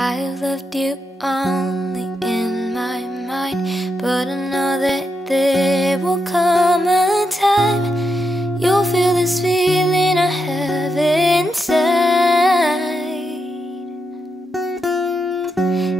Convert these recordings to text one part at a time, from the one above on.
I've loved you only in my mind, but I know that there will come a time you'll feel this feeling I have inside.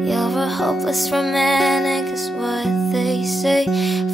You're a hopeless romantic, is what they say.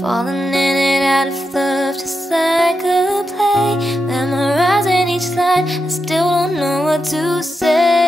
Falling in and out of love just like a play. Memorizing each line, I still don't know what to say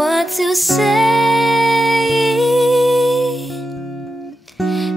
what to say.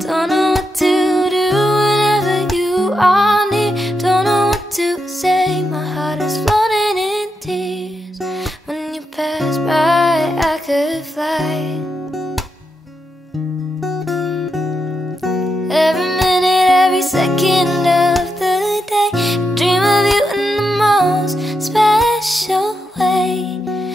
Don't know what to do whenever you are near. Don't know what to say. My heart is floating in tears. When you pass by, I could fly.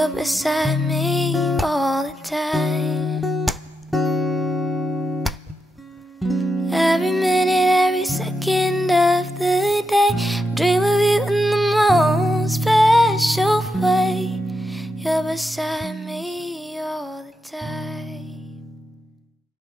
You're beside me all the time. Every minute, every second of the day, I dream of you in the most special way. You're beside me.